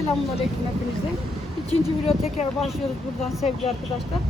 Selamun Aleyküm hepinize. İkinci video tekrar başlıyoruz buradan sevgili arkadaşlar.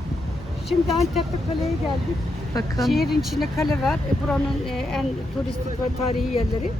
Şimdi Antep'te kaleye geldik. Bakın. Şehrin içinde kale var. E, Buranın e, en turistik ve tarihi yerleri.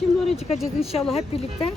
Şimdi oraya çıkacağız inşallah hep birlikte.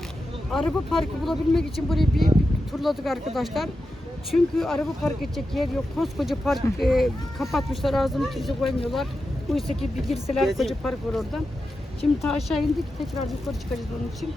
Araba parkı bulabilmek için burayı bir, bir turladık arkadaşlar. Çünkü araba park edecek yer yok. Koskoca park e, kapatmışlar ağzını kimse koymuyorlar. Oysa ki bir girseler koca park var oradan. Şimdi ta aşağı indik tekrar yukarı çıkacağız onun için.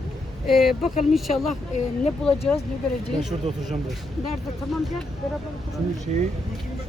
E, bakalım inşallah e, ne bulacağız, ne Ben göreceğiz. şurada oturacağım biraz. Nerede? Tamam gel beraber oturalım. Şu şeyi,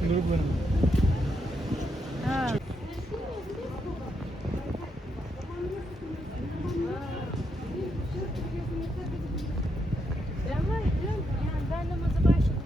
şunları bulalım. Ha. Ben var ya diyorum ki, yani ben namaza başladım.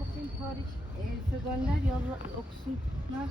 Bakayım tarih. E, gönder yolla okusunlar.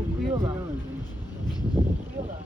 Okuyorlar. Okuyorlar.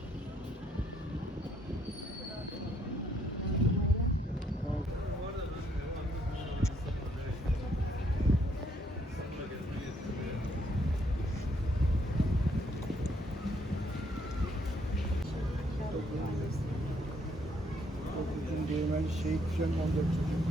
Değirmen şey kuşanın 14 çocuk.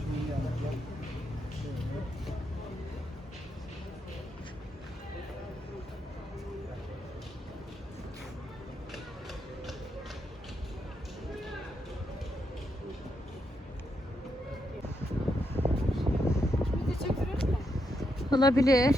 Şimdi yanacak. Biz de çekiyoruz mu? Olabilir.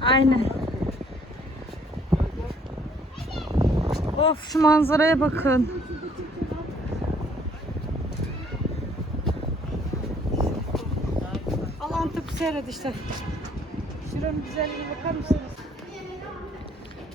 Aynen. Of şu manzaraya bakın. Al Antep'i seyret işte. Şuranın güzelliğine bakar mısınız?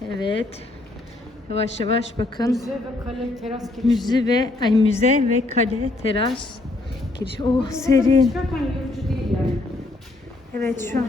Evet. Yavaş yavaş bakın. Müze ve kale teras girişi. Müze ve ay müze ve kale teras giriş. Oh serin. Çıkarken yorucu değil yani. Evet şu an.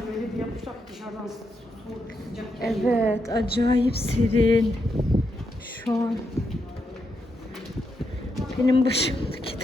Evet acayip serin. Şu an. Benim başımdaki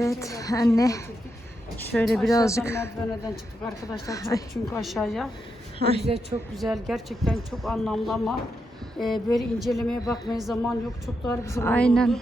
Evet anne. Şöyle birazcık Aşağıdan merdivenden çıktık arkadaşlar çok çünkü aşağıya. Bize çok güzel gerçekten çok anlamlı ama e, böyle incelemeye bakmaya zaman yok. Çok dar bir zaman Aynen. oldu.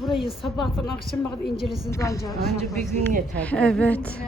Burayı sabahtan akşama kadar incelesiniz ancak. Önce bir gün yeter. evet.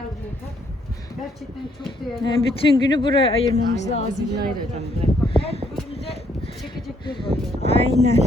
Gerçekten çok değerli. Yani bütün günü buraya ayırmamız lazım. Gün ayıracağım Bak, her bölümde çekecek yer var yani. Aynen.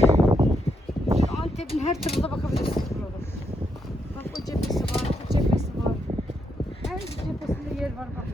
Antep'in her tarafına bakabilirsiniz burada. Bak o cephesi var, bu cephesi var. Her her cephesinde yer var bak.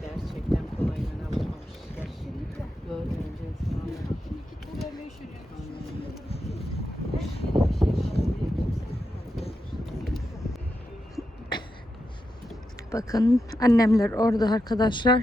Gerçekten. Görmeyince meşhur. Bakın annemler orada arkadaşlar.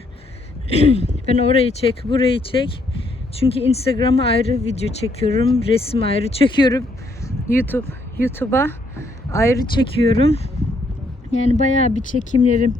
ben orayı çek, burayı çek. Çünkü Instagram'a ayrı video çekiyorum, resim ayrı çekiyorum. YouTube YouTube'a ayrı çekiyorum. Yani bayağı bir çekimlerim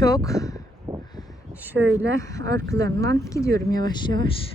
çok. Şöyle arkalarından gidiyorum yavaş yavaş.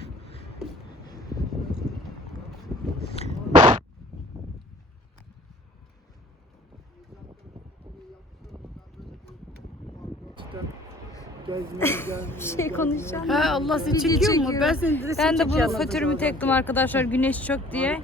şey konuşacağım. Ha Allah seni çekiyor mu? Ben seni de Ben de bunu fötürümü tektim arkadaşlar güneş çok diye.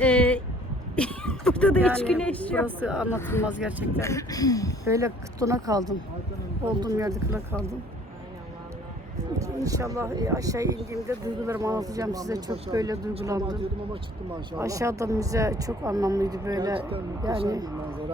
Ee, burada da hiç güneş yok. burası anlatılmaz gerçekten. Böyle dona kaldım. Olduğum yerde kıla kaldım. İnşallah e, aşağı indiğimde duygularımı anlatacağım size. Çok böyle duygulandım. Aşağıda müze çok anlamlıydı böyle. Yani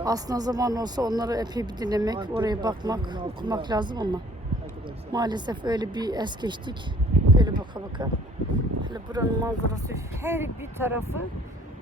aslında zaman olsa onları epey bir dinlemek, oraya bakmak, okumak lazım ama maalesef öyle bir es geçtik. Böyle baka baka. Hele buranın manzarası her bir tarafı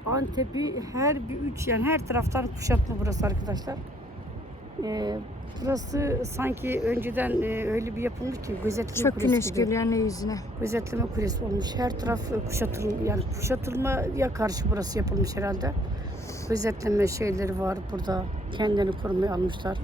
Antep'i her bir üç yani her taraftan kuşatma burası arkadaşlar. Ee, burası sanki önceden e, öyle bir yapılmış ki gözetleme Çok kulesi güneş gibi. geliyor ne yüzüne. Gözetleme kulesi olmuş. Her taraf e, kuşatılma yani kuşatılmaya karşı burası yapılmış herhalde. Gözetleme şeyleri var burada. Kendini korumaya almışlar.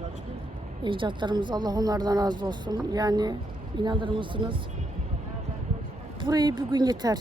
ecdatlarımız Allah onlardan razı olsun. Yani inanır mısınız? Burayı bir gün yeter.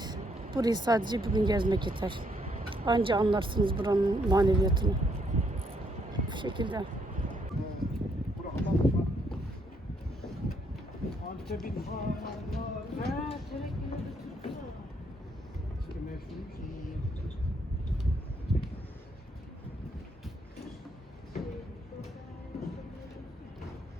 Burayı sadece bir gün gezmek yeter. Anca anlarsınız buranın maneviyatını. Bu şekilde. Antep'in hala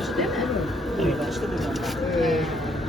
işte meşhurmuş. Ee,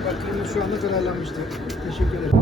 bakın şu anda kararlanmıştır. Teşekkür ederim.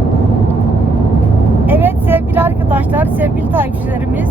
Evet sevgili arkadaşlar, sevgili takipçilerimiz.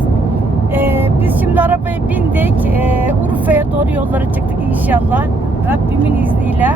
Ee, biz şimdi arabaya bindik. Ee, Urfa'ya doğru yollara çıktık inşallah. Rabbimin izniyle.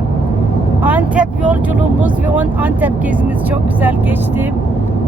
Antep yolculuğumuz ve on Antep gezimiz çok güzel geçti.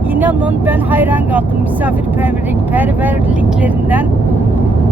İnanın ben hayran kaldım misafirperverlik perverliklerinden.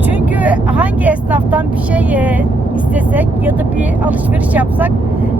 Çünkü hangi esnaftan bir şey e, istesek ya da bir alışveriş yapsak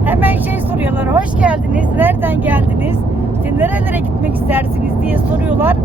hemen şey soruyorlar. Hoş geldiniz, nereden geldiniz, işte nerelere gitmek soruyorlar.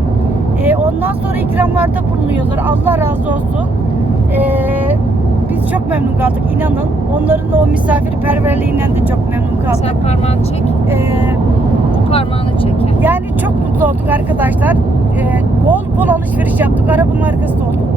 E, ondan sonra ikramlarda bulunuyorlar. Allah razı olsun. E, biz çok memnun kaldık inanın. Onların o misafirperverliğinden de çok memnun kaldık. Sen parmağını çek. E, Bu parmağını çek. yani çok mutlu olduk arkadaşlar. Ee, bol bol alışveriş yaptık. Arabanın arkasında olduk.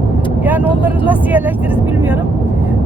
Yani onları nasıl yerleştiririz bilmiyorum.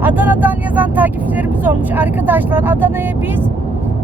Adana'dan yazan takipçilerimiz olmuş. Arkadaşlar Adana'ya biz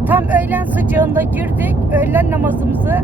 tam öğlen sıcağında girdik. Öğlen namazımızı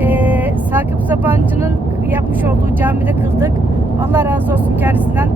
e, Sakıp Sabancı'nın yapmış olduğu camide kıldık. Allah razı olsun kendisinden.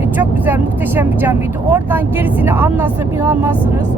E, çok güzel, muhteşem bir camiydi. Oradan gerisini anlatsam inanmazsınız.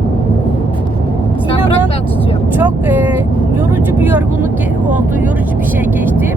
Sen İnanın- bırak ben tutuyorum. çok e, yorucu bir yorgunluk oldu, yorucu bir şey geçti.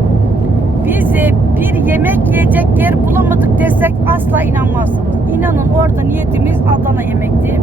Biz e, bir yemek yiyecek yer bulamadık desek asla inanmazsınız. İnanın orada niyetimiz Adana yemekti.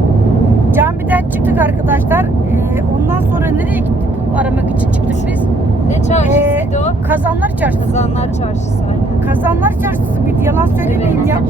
Camiden çıktık arkadaşlar. E, ondan sonra nereye gittik aramak için çıktık biz? Ne çarşısıydı o? Kazanlar Çarşısı. Kazanlar çarşısı. aynen. Kazanlar Çarşısı mıydı? Yalan söylemeyeyim ya.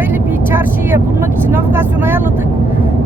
Öyle bir çarşıyı bulmak için navigasyon ayarladık.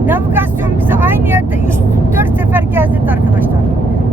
Navigasyon bizi aynı yerde 3-4 sefer gezdirdi arkadaşlar.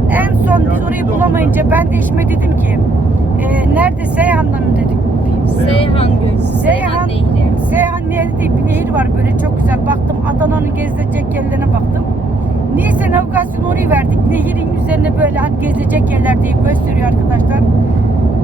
En son biz orayı bulamayınca ben de eşime dedim ki e, nerede Seyhan'da mı dedik. Seyhan Gölü. Seyhan, Nehri. Seyhan Nehri değil bir nehir var böyle çok güzel. Baktım Adana'nın gezilecek yerlerine baktım. Neyse navigasyon orayı verdik. Nehirin üzerine böyle gezilecek yerler diye gösteriyor arkadaşlar.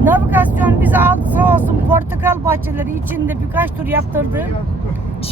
Navigasyon bizi aldı sağ olsun portakal bahçeleri içinde birkaç tur yaptırdı.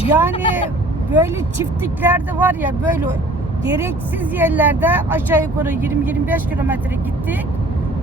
Yani böyle çiftliklerde var ya böyle gereksiz yerlerde aşağı yukarı 20-25 kilometre gittik.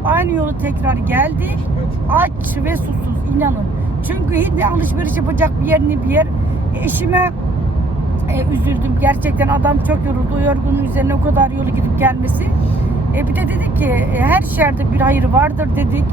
Aynı yolu tekrar geldik. Aç ve susuz inanın. Çünkü hiç alışveriş yapacak bir yer ne bir yer. Eşime e, üzüldüm. Gerçekten adam çok yoruldu. O yorgunluğun üzerine o kadar yolu gidip gelmesi. E, bir de dedik ki e, her şerde bir hayır vardır dedik.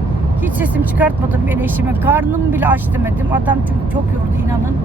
Hiç sesim çıkartmadım ben eşime. Karnımı bile aç demedim. Adam çünkü çok yoruldu inanın.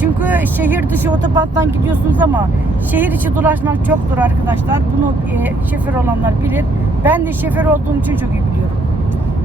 Çünkü şehir dışı otobandan gidiyorsunuz ama şehir içi dolaşmak çok zor arkadaşlar. Bunu e, şoför olanlar bilir. Ben de şoför olduğum için çok iyi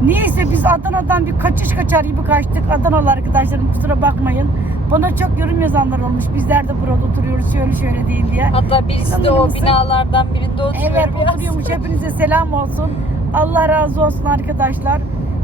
Neyse biz Adana'dan bir kaçış kaçar gibi kaçtık. Adanalı arkadaşlarım kusura bakmayın. Bana çok yorum yazanlar olmuş. Bizler de burada oturuyoruz şöyle şöyle değil diye. Hatta birisi de İnanır o mısın? binalardan birinde oturuyor Evet biraz. oturuyormuş. Hepinize selam olsun. Allah razı olsun arkadaşlar.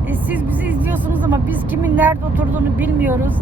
E, siz bizi izliyorsunuz ama biz kimin nerede oturduğunu bilmiyoruz.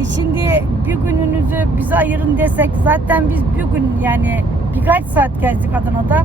E, şimdi bir gününüzü bize ayırın desek zaten biz bir gün yani birkaç saat gezdik Adana'da.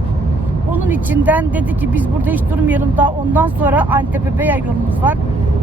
Onun içinden dedi ki biz burada hiç durmayalım daha ondan sonra Antep'e Beya yolumuz var.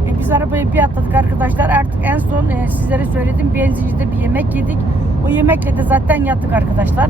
E, biz arabaya bir atladık arkadaşlar. Artık en son e, sizlere söyledim benzincide bir yemek yedik. O yemekle de zaten yattık arkadaşlar.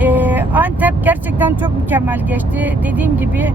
Ee, Antep gerçekten çok mükemmel geçti. Dediğim gibi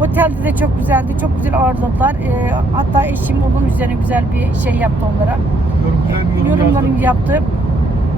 otelde de çok güzeldi. Çok güzel ağırladılar. Ee, hatta eşim onun üzerine güzel bir şey yaptı onlara. Yorum, bir yorum Yorumlarını yaptı.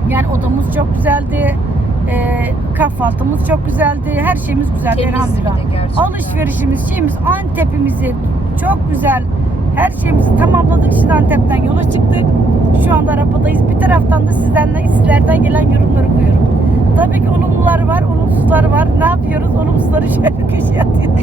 Yani odamız çok güzeldi. Ee, kahvaltımız çok güzeldi. Her şeyimiz güzeldi Temiz elhamdülillah. bir de gerçekten. Alışverişimiz, şeyimiz Antep'imizi çok güzel. Her şeyimizi tamamladık. Şimdi Antep'ten yola çıktık. Şu anda arabadayız. Bir taraftan da sizden, sizlerden gelen yorumları koyuyorum. Tabii ki olumlular var, olumsuzlar var. Ne yapıyoruz? Olumsuzları şöyle köşeye atıyoruz.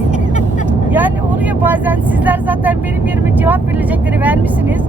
yani oluyor bazen sizler zaten benim yerime cevap verilecekleri vermişsiniz.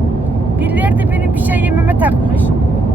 Birileri de benim bir şey yememe takmış.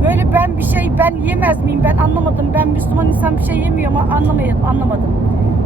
Böyle ben bir şey ben yemez miyim ben anlamadım. Ben Müslüman insan bir şey yemiyor ama anlamayın anlamadım.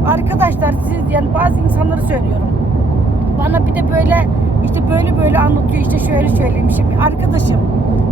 Arkadaşlar siz yani bazı insanları söylüyorum. Bana bir de böyle işte böyle böyle anlatıyor işte şöyle söyleyeyim. Arkadaşım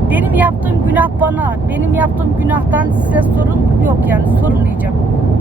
benim yaptığım günah bana, benim yaptığım günahtan size sorun yok yani sormayacağım.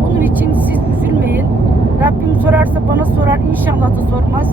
Onun için siz üzülmeyin. Rabbim sorarsa bana sorar, inşallah da sormaz.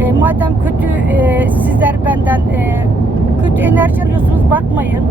E, madem kötü e, sizler benden e, kötü enerji alıyorsunuz bakmayın.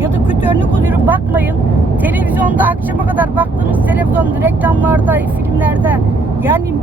Ya da kötü örnek oluyorum bakmayın. Televizyonda akşama kadar baktığınız televizyonda, reklamlarda, filmlerde yani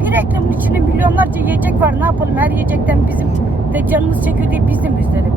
bir reklamın içinde milyonlarca yiyecek var. Ne yapalım her yiyecekten bizim de canımız çekiyor diye biz üzerim?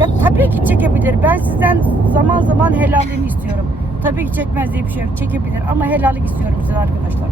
Ya tabii ki çekebilir. Ben sizden zaman zaman helalini istiyorum. Tabii ki çekmez diye bir şey yok. Çekebilir ama helallik istiyorum size arkadaşlar.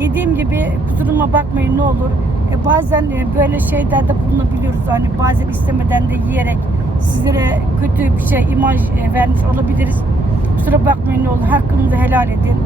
Dediğim gibi kusuruma bakmayın ne olur. E, bazen e, böyle şeylerde bulunabiliyoruz. Hani bazen istemeden de yiyerek sizlere kötü bir şey imaj e, vermiş olabiliriz. Kusura bakmayın ne olur. Hakkınızı helal edin.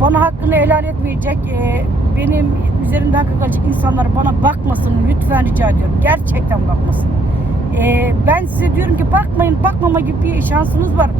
Bana hakkını helal etmeyecek, e, benim üzerimde hakkı kalacak insanlar bana bakmasın lütfen rica ediyorum. Gerçekten bakmasın. Ben size diyorum ki bakmayın, bakmama gibi bir şansınız var.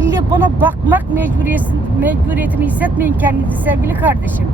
İlle bana bakmak mecburiyetin, mecburiyetini hissetmeyin kendinizi sevgili kardeşim.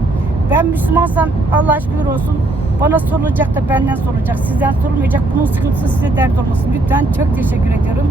Ben Müslümansam Allah şükür olsun. Bana sorulacak da benden sorulacak. Sizden sorulmayacak. Bunun sıkıntısı size dert olmasın. Lütfen çok teşekkür ediyorum.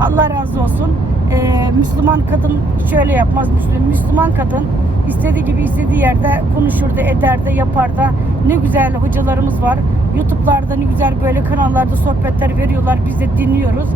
Allah razı olsun. Ee, Müslüman kadın şöyle yapmaz. Müslüman, Müslüman kadın istediği gibi istediği yerde konuşur da eder de yapar da ne güzel hocalarımız var. Youtube'larda ne güzel böyle kanallarda sohbetler veriyorlar. Biz de dinliyoruz.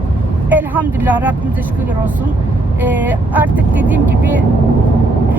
Elhamdülillah Rabbimize şükürler olsun. Ee, artık dediğim gibi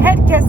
herkes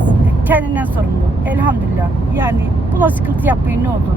kendinden sorumlu. Elhamdülillah. Yani buna sıkıntı yapmayın ne olur.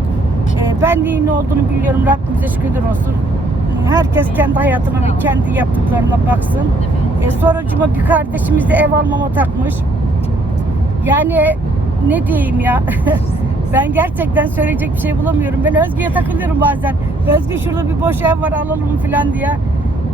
Ee, ben neyin ne olduğunu biliyorum. Rabbimize şükürler olsun. Herkes kendi hayatına ve kendi yaptıklarına baksın. E, sonucuma bir kardeşimiz de ev almama takmış. Yani ne diyeyim ya. ben gerçekten söyleyecek bir şey bulamıyorum. Ben Özge'ye takılıyorum bazen. Özge şurada bir boş ev var alalım falan diye.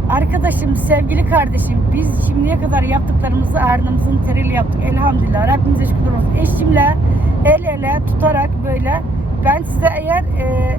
Arkadaşım, sevgili kardeşim biz şimdiye kadar yaptıklarımızı ardımızın teriyle yaptık. Elhamdülillah. Rabbimize şükürler olsun. Eşimle el ele tutarak böyle ben size eğer e,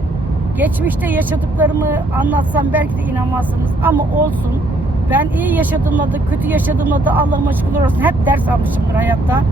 geçmişte yaşadıklarımı anlatsam belki de inanmazsınız ama olsun. Ben iyi yaşadığımda da kötü yaşadığımda da Allah'ıma şükürler olsun hep ders almışımdır hayatta.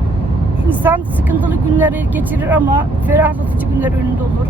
İnsan sıkıntılı günleri geçirir ama ferahlatıcı günler önünde olur.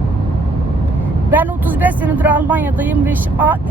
Ben 35 senedir Almanya'dayım ve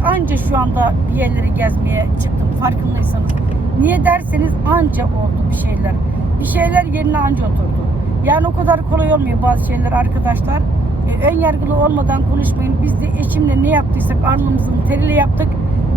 anca şu anda bir yerleri gezmeye çıktım farkındaysanız. Niye derseniz anca oldu bir şeyler. Bir şeyler yerine anca oturdu. Yani o kadar kolay olmuyor bazı şeyler arkadaşlar. E, ön yargılı olmadan konuşmayın. Biz de eşimle ne yaptıysak alnımızın teriyle yaptık.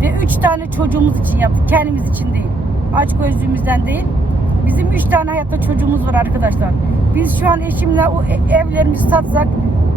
Ve üç tane çocuğumuz için yaptık. Kendimiz için değil. Aç gözlüğümüzden değil. Bizim üç tane hayatta çocuğumuz var arkadaşlar. Biz şu an eşimle o e- evlerimizi satsak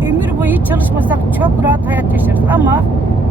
ömür boyu hiç çalışmasak çok rahat hayat yaşarız ama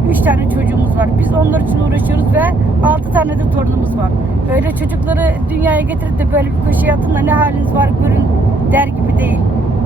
üç tane çocuğumuz var. Biz onlar için uğraşıyoruz ve altı tane de torunumuz var. Öyle çocukları dünyaya getirip de böyle bir köşeye atın da ne haliniz var görün der gibi değil.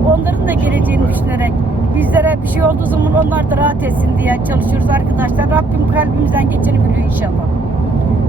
Onların da geleceğini düşünerek bizlere bir şey olduğu zaman onlar da rahat etsin diye çalışıyoruz arkadaşlar. Rabbim kalbimizden geçeni biliyor inşallah.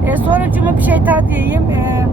E, sonra cuma bir şey daha diyeyim. E,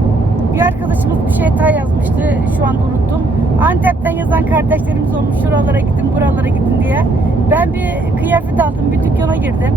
bir arkadaşımız bir şey daha yazmıştı. Şu anda unuttum. Antep'ten yazan kardeşlerimiz olmuş. Şuralara gidin, buralara gidin diye. Ben bir kıyafet aldım. Bir dükkana girdim.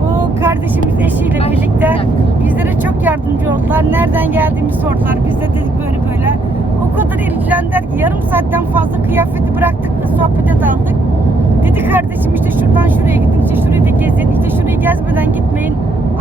Bu kardeşimiz eşiyle birlikte bizlere çok yardımcı oldular. Nereden geldiğimi sordular. Biz de dedik böyle böyle. O kadar ilgilendiler ki yarım saatten fazla kıyafeti bıraktık. Sohbete daldık. Dedi kardeşim işte şuradan şuraya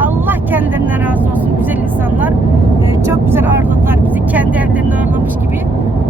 Allah kendilerinden razı olsun güzel insanlar. Ee, çok güzel ağırladılar bizi kendi evlerinde ağırlamış gibi.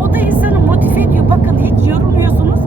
O da insanı motive ediyor. Bakın hiç yorulmuyorsunuz.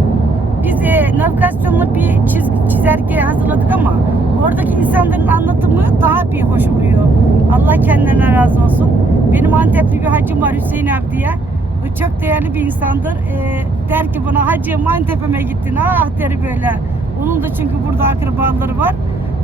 Biz e, navigasyonla bir çizgi, çizelge hazırladık ama oradaki insanların anlatımı daha bir hoş oluyor. Allah kendilerine razı olsun. Benim Antepli bir hacım var Hüseyin abi diye. Bu çok değerli bir insandır. Ee, der ki bana hacım Antep'e gittin. Ah der böyle. Onun da çünkü burada akrabaları var.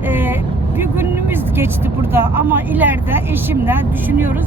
Ee, bir günümüz geçti burada ama ileride eşimle düşünüyoruz.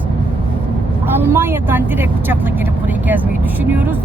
Almanya'dan direkt uçakla gelip burayı gezmeyi düşünüyoruz.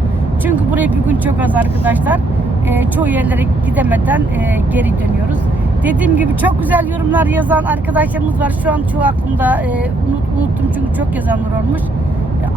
Çünkü buraya bir gün çok az arkadaşlar. Ee, çoğu yerlere gidemeden e, geri dönüyoruz. Dediğim gibi çok güzel yorumlar yazan arkadaşlarımız var. Şu an çoğu aklımda e, unut, unuttum çünkü çok yazanlar olmuş.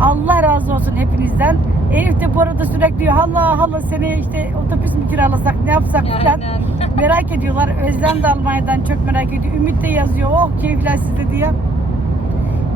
Allah razı olsun hepinizden. Elif de bu arada sürekli diyor hala hala seni işte otobüs mü kiralasak ne yapsak falan merak ediyorlar. Özlem de Almanya'dan çok merak ediyor. Ümit de yazıyor. Oh keyifler sizde diye.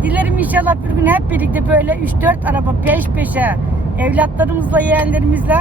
Dilerim inşallah bir gün hep birlikte böyle 3-4 araba peş peşe evlatlarımızla yeğenlerimizle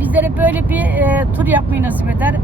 bizlere böyle bir e, tur yapmayı nasip eder.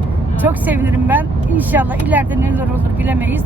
Çok sevinirim ben. İnşallah ileride neler olur bilemeyiz.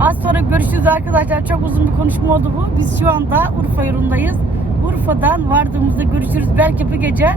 Az sonra görüşürüz arkadaşlar. Çok uzun bir konuşma oldu bu. Biz şu anda Urfa yolundayız. Urfa'dan vardığımızda görüşürüz. Belki bu gece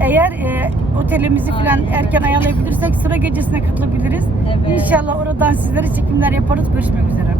eğer e, otelimizi falan erken ayarlayabilirsek sıra gecesine katılabiliriz. Evet. İnşallah oradan sizlere çekimler yaparız. Görüşmek üzere.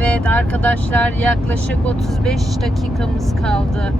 Evet arkadaşlar yaklaşık 35 dakikamız kaldı.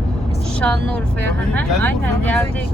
Şanlıurfa'ya. Geldik Aynen geldik.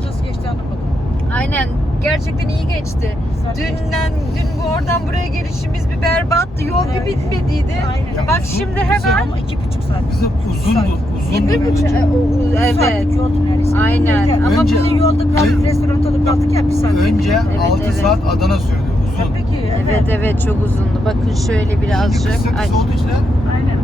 Aynen gerçekten iyi geçti. Dünden dün bu oradan buraya gelişimiz bir berbattı. Yol bir bitmediydi. Aynen. Bak şimdi hemen Ama iki buçuk saat. Kızım uzundu, uzundu. bir buçuk e, o- evet. Saatlik yoldu neredeyse. Aynen. Ama Önce- Bizim yolda kaldık, restoranda da kaldık ya bir saat. Önce Evet, 6 evet. saat Adana sürdü. Uzun. Tabii ki. Evet evet çok uzundu. Bakın şöyle birazcık. Kısa Ay, kısa olduğu için ha, Aynen.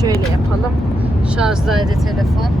şöyle yapalım. Şarjdaydı telefon.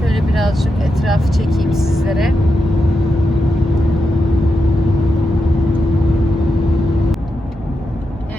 Şöyle birazcık etrafı çekeyim sizlere.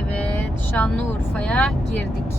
Evet, Şanlıurfa'ya girdik.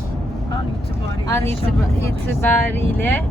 An itibariyle. An itiba- itibariyle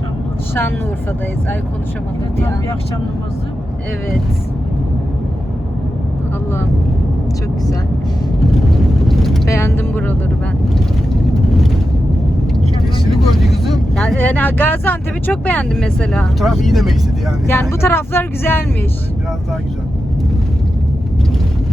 Şanlıurfa. Şanlıurfa'dayız. Ay konuşamadım bir Tam bir an. akşam namazı. Evet. Allah'ım çok güzel. Beğendim buraları ben. Nesini gördü kızım. Yani, yani Gaziantep'i çok beğendim mesela. Bu taraf iyi demek istedi yani. Yani bu taraflar güzelmiş. Biraz daha güzel.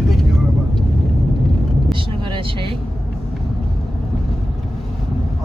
Bir de gidiyor araba. Şey.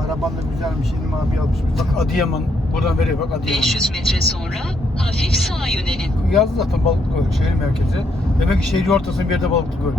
Araban da güzelmiş. Yeni mavi almış. Bak Adıyaman. Buradan veriyor bak Adıyaman. 500 metre sonra hafif sağa yönelin. Yazdı zaten Balıklı Göl. Şehir merkezi. Demek ki şehir ortasının bir yerde Balıklı Göl.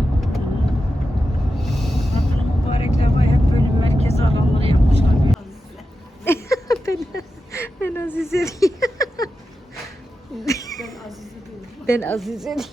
Mübarekler var hep böyle merkezi alanları yapmışlar. ben, ben Azize değilim. ben Azize değilim.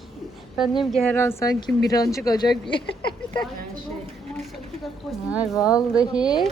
Ben diyorum ki her an sanki bir an çıkacak bir yerlerden. Ay vallahi.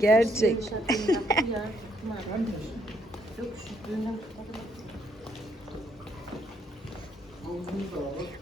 Gerçek.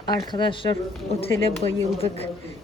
Arkadaşlar otele bayıldık.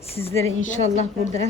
Sizlere inşallah burada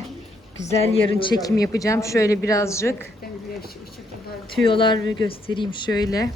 güzel yarın çekim yapacağım. Şöyle birazcık tüyolar ve göstereyim şöyle.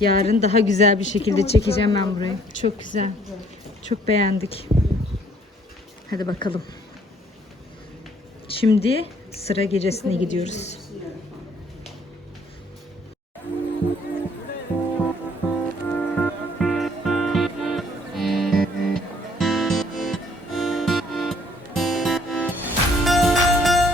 Yarın daha güzel bir şekilde çekeceğim ben burayı. Çok güzel. Çok beğendik. Hadi bakalım. Şimdi sıra gecesine gidiyoruz.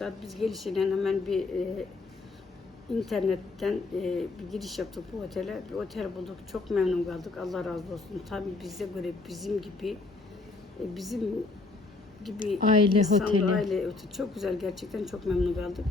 Arkadaşlar. Biz gelişinden hemen bir e, internetten e, bir giriş yaptık bu otele. Bir otel bulduk. Çok memnun kaldık. Allah razı olsun. Tabii bize göre bizim gibi e, bizim gibi Aile oteli. Aile oteli. Çok güzel gerçekten çok memnun kaldık.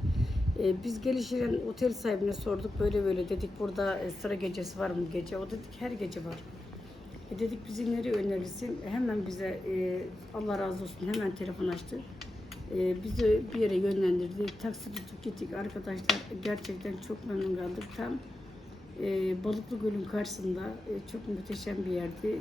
E, biz gelişinden otel sahibine sorduk. Böyle böyle dedik burada e, sıra gecesi var mı gece? O dedik her gece var. E dedik bizi nereye önerirsin? Hemen bize e, Allah razı olsun hemen telefon açtı. E, bizi bir yere yönlendirdi. Taksi tutup gittik arkadaşlar. Gerçekten çok memnun kaldık. Tam e, Balıklı Göl'ün karşısında e, çok muhteşem bir yerdi.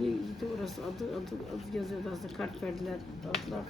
Neydi orası? Adı, adı, adı yazıyordu aslında. Kart verdiler. Adlar.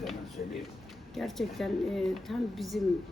Gerçekten e, tam bizim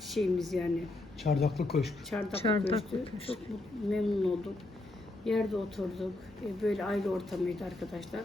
şeyimiz yani. Çardaklı Köşk. Çardaklı, Çardaklı Köşk'tü. Köşk. Çok memnun olduk. Yerde oturduk. E, Böyle aile ortamıydı arkadaşlar.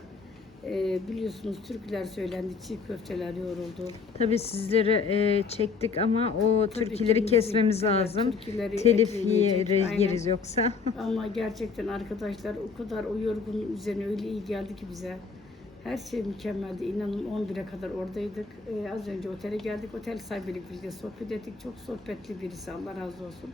E, biliyorsunuz türküler söylendi, çiğ köfteler yoğruldu. Tabii sizleri e, çektik ama o Tabii türküleri ki kesmemiz evet, lazım. türküleri Telif ekleyecek, aynen. yeriz yoksa. Ama gerçekten arkadaşlar o kadar o yorgunun üzerine öyle iyi geldi ki bize. Her şey mükemmeldi. İnanın 11'e kadar oradaydık. E, az önce otele geldik. Otel sahibiyle birlikte sohbet ettik. Çok sohbetli birisi. Allah razı olsun.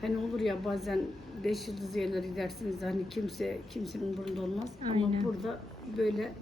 Hani olur ya bazen beş yıldız yerlere gidersiniz hani kimse kimsenin burunda olmaz ama Aynen. burada böyle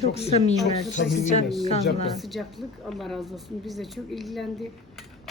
Çok bir- samimiler, çok sıcak samimiler, kanlar. sıcaklık Allah razı olsun biz de çok ilgilendik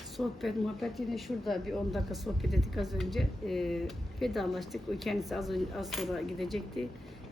sohbet muhabbet yine şurada bir 10 dakika sohbet ettik az önce ee, vedalaştık o kendisi az, önce, az sonra gidecekti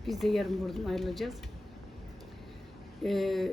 biz de yarın buradan ayrılacağız ee,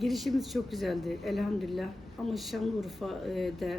girişimiz çok güzeldi elhamdülillah ama Şanlıurfa'da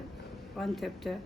Antep'te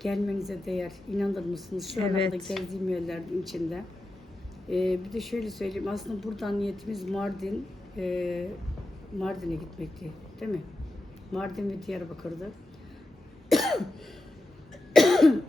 gelmenize değer. İnanır mısınız? Şu Evet. anda gezdiğim yerlerin içinde. Ee, bir de şöyle söyleyeyim. Aslında buradan niyetimiz Mardin, e, Mardin'e gitmekti. Değil mi? Mardin ve Diyarbakır'dı.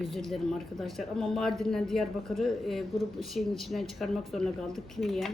Özür dilerim arkadaşlar. Ama Mardin'den Diyarbakır'ı e, grup şeyin içinden çıkarmak zorunda kaldık. Niye?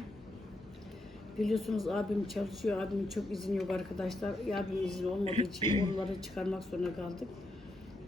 Biliyorsunuz abim çalışıyor. Abimin çok izin yok arkadaşlar. E, Abimin izni olmadığı için oraları çıkarmak zorunda kaldık.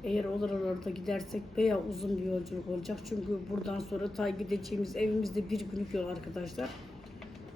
Eğer olur orada gidersek veya uzun bir yolculuk olacak. Çünkü buradan sonra ta gideceğimiz evimizde bir günlük yol arkadaşlar.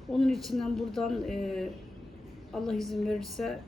Onun içinden buradan e, Allah izin verirse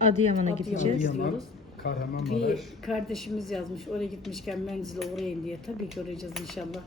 Adıyaman'a gideceğiz. Adıyaman, Kahramanmaraş. bir kardeşimiz yazmış. Oraya gitmişken menzile uğrayın diye. Tabii ki uğrayacağız inşallah.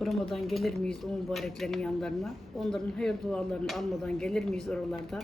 Uğramadan gelir miyiz o mübareklerin yanlarına? Onların hayır dualarını almadan gelir miyiz oralarda?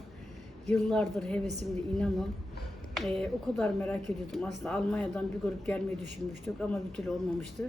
Yıllardır hevesimdi inanın. Ee, o kadar merak ediyordum. Aslında Almanya'dan bir grup gelmeyi düşünmüştük ama bir türlü olmamıştı.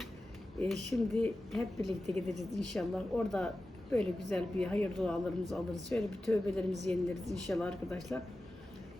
Ee, şimdi hep birlikte gideceğiz inşallah. Orada böyle güzel bir hayır dualarımızı alırız. Şöyle bir tövbelerimizi yenileriz inşallah arkadaşlar.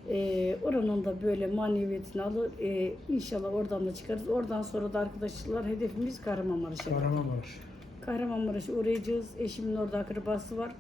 Ee, oranın da böyle maneviyetini alır. Ee, inşallah oradan da çıkarız. Oradan sonra da arkadaşlar hedefimiz Kahramanmaraş'a. Kahramanmaraş. Kahramanmaraş'a uğrayacağız. Eşimin orada akrabası var.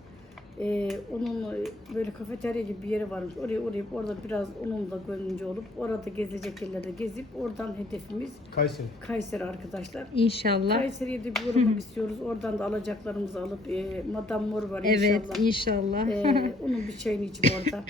Ee, onun e, böyle kafeterya gibi bir yeri varmış. Oraya uğrayıp orada biraz onunla gönlünce olup orada gezilecek yerlerde gezip oradan hedefimiz Kayseri. Kayseri arkadaşlar. İnşallah. Kayseri'ye de bir uğramak istiyoruz. Oradan da alacaklarımızı alıp e, Madame Mor var Evet inşallah. inşallah. Ee, onun bir çayını içip orada.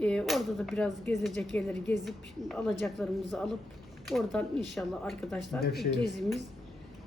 Ee, orada da biraz gezilecek yerleri gezip alacaklarımızı alıp oradan inşallah arkadaşlar Nevşehir. gezimiz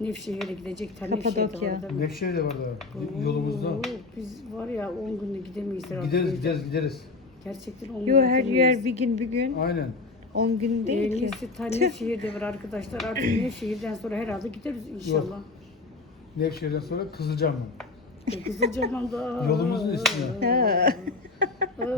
Nevşehir'e gidecek. Ta Kapadokya. Nevşehir'de var değil mi? Nevşehir de var da yolumuzda. Oo, Biz var ya 10 günde gidemeyiz herhalde. Gideriz gideriz gideriz. Gerçekten 10 Yo her yer bir gün bir gün. Aynen. 10 gün değil ki. Neyse ta Nevşehir'de var arkadaşlar. Artık Nevşehir'den sonra herhalde gideriz inşallah. Nevşehir'den sonra Kızılcahamam. Kızılcahamam'da. Yolumuzun üstüne. Ha.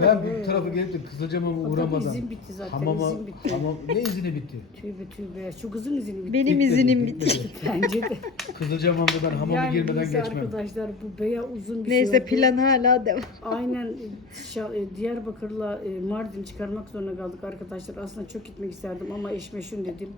Ben bu tarafa gelip de Kızılcahamam'a Tabii uğramadan. izin bitti zaten, Hamama, izin bitti. hamam, ne izini bitti? Tübe tübe. Şu kızın izini bitti. Benim Bitmedi, izinim bitmedi. bitti. Bence de. Kızılcahamam'da ben hamama yani girmeden neyse geçmem. arkadaşlar bu beya uzun bir şey Neyse oldu. plan hala devam. Aynen Şa- e, Diyarbakır'la e, Mardin çıkarmak zorunda kaldık arkadaşlar. Aslında çok gitmek isterdim ama eşime şunu dedim.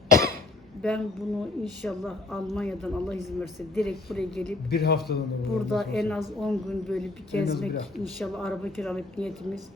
Ben bunu inşallah Almanya'dan Allah izin verirse direkt buraya gelip Bir haftadan da burada en az 10 gün böyle bir gezmek bir hafta. inşallah araba kiralayıp niyetimiz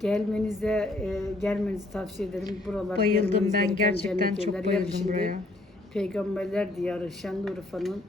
gelmenize e, gelmenizi tavsiye ederim. Buralar Bayıldım görmeniz ben gereken gerçekten cennet çok yerler. Yani bayıldım şimdi buraya. Peygamberler diyarı Şanlıurfa'nın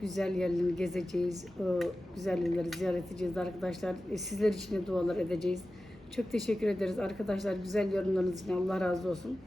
güzel yerlerini gezeceğiz. O güzel yerleri ziyaret edeceğiz arkadaşlar. E, Sizler için de dualar edeceğiz. Çok teşekkür ederiz arkadaşlar. Güzel yorumlarınız için Allah razı olsun.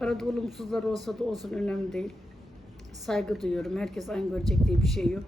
Arada olumsuzlar olsa da olsun önemli değil. Saygı duyuyorum. Herkes aynı görecek diye bir şey yok.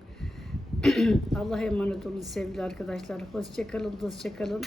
Allah'a emanet olun sevgili arkadaşlar. Hoşçakalın, dostçakalın.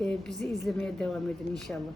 Ee, bizi izlemeye devam edin inşallah.